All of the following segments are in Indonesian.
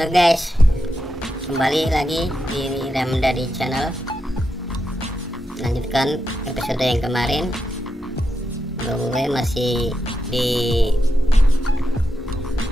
Halo guys, kembali lagi di Ramdadi Channel. Lanjutkan episode yang kemarin. Gue masih di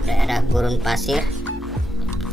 daerah gurun pasir,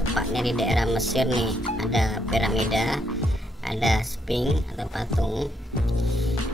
tepatnya di daerah Mesir nih. Ada piramida, ada sphinx atau patung.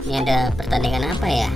Ini ada pertandingan apa ya?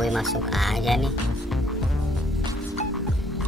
Gue masuk aja nih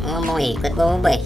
oh, mau ikut bawa boy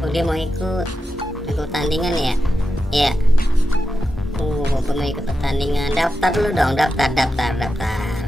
oh dia mau ikut ikut tandingan ya? Ya oh bapak mau ikut pertandingan. Daftar dulu dong daftar daftar daftar.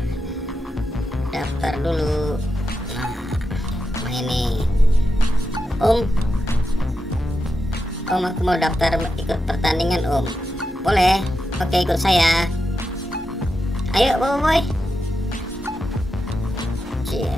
Daftar dulu. Nah main nih. Om. Om aku mau daftar ikut pertandingan om. Boleh? Oke ikut saya. Ayo bawa boy. Cie,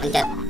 pencet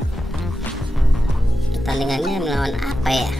pertandingannya melawan apa ya?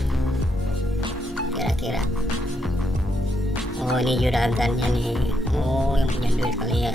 Kira-kira. Oh ini juragannya nih. Oh yang punya duit kali ya.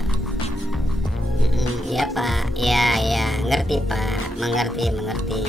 Iya pak. Ya ya ngerti pak. Mengerti mengerti.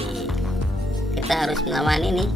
Kita harus melawan ini.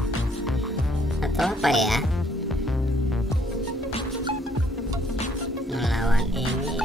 Atau apa ya? Melawan ini.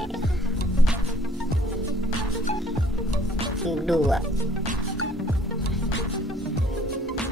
Dua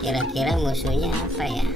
kira-kira musuhnya apa ya?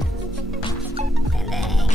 Tedeng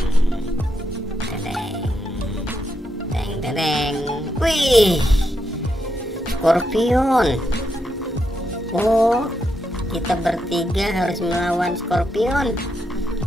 tedeng teng tedeng wih Scorpion. Oh kita bertiga harus melawan Scorpion.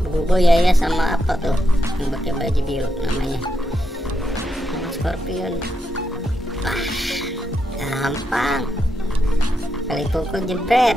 Bobo Yaya sama apa tuh? Yang pakai baju biru namanya. Scorpion. Ah gampang. Kali pukul jebret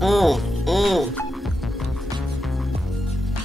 hmm hmm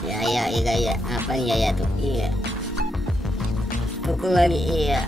ya ya iya ya apa ya ya tuh? Iya. Pukul lagi iya.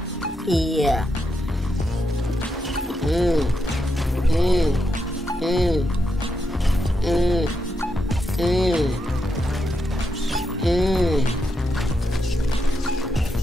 Iya. Hmm hmm hmm hmm hmm hmm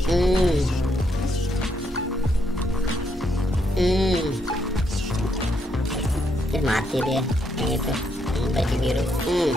hmm hmm dia mati dia yang itu yang baju biru. Hmm.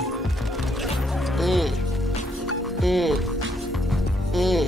Hmm. Hmm. Hmm.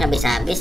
Habis habis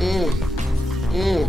hmm. Hmm.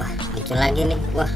Wah muncul lagi nih. Wah.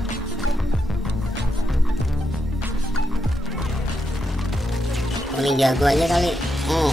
Ini jago aja kali. Hmm.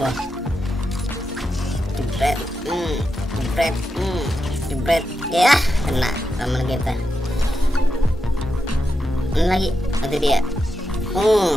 Wah jebret hmm jebret hmm jebret ya kena teman kita. Ini lagi itu dia. Hmm.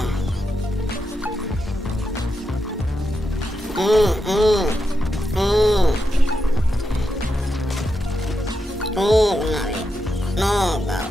Hmm hmm hmm. Oh kena ya. No kau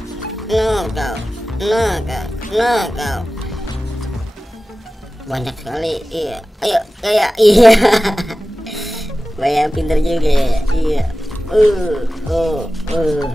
no kau no kau no kau banyak sekali. Iya. Ayo kayak iya Bayang pinter juga ya. Iya. Uh uh uh.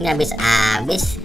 Ini habis habis.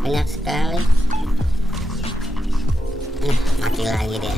Banyak sekali. Nah, mati lagi dia.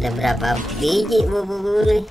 Ada berapa biji bubu nih?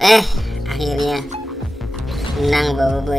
Eh akhirnya menang babu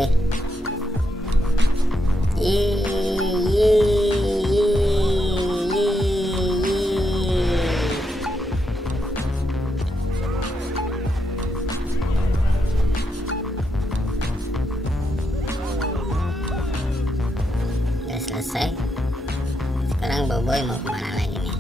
boboy mau ke mana lagi nih?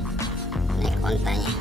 Naik kontanya.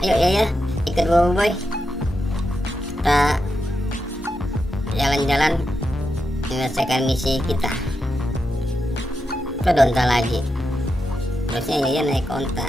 Ayo ya ya ikut boboy kita jalan-jalan menyelesaikan misi kita. Ke Donta lagi. Terusnya ya naik konta.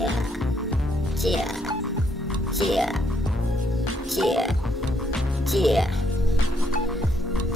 Ya cia cia cia cia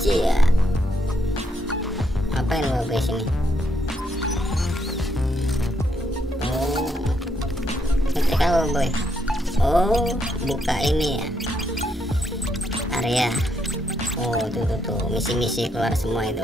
cia apa yang lo guys ini oh. Ketik apa boy oh buka ini ya. Area oh tuh tuh tuh. Misi-misi keluar semua itu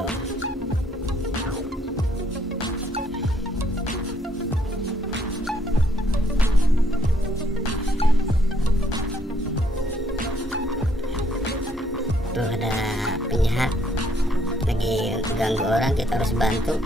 lagi ganggu orang kita harus bantu.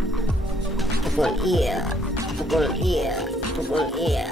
Pukul iya pukul iya pukul iya.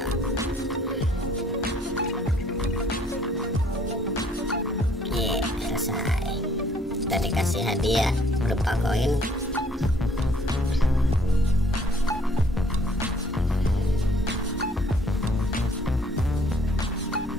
Ye, selesai. Kita dikasih hadiah berupa koin.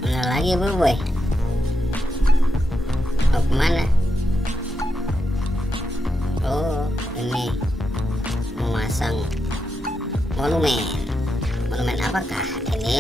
Mana lagi bu boy? Mau ke mana monumen monumen apakah ini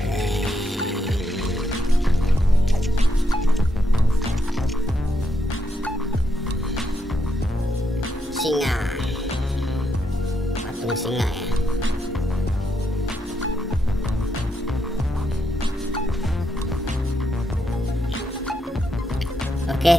Eh, singa patung singa ya Oke,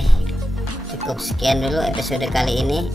cukup sekian dulu episode kali ini.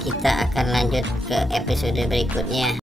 Kita akan lanjut ke episode berikutnya.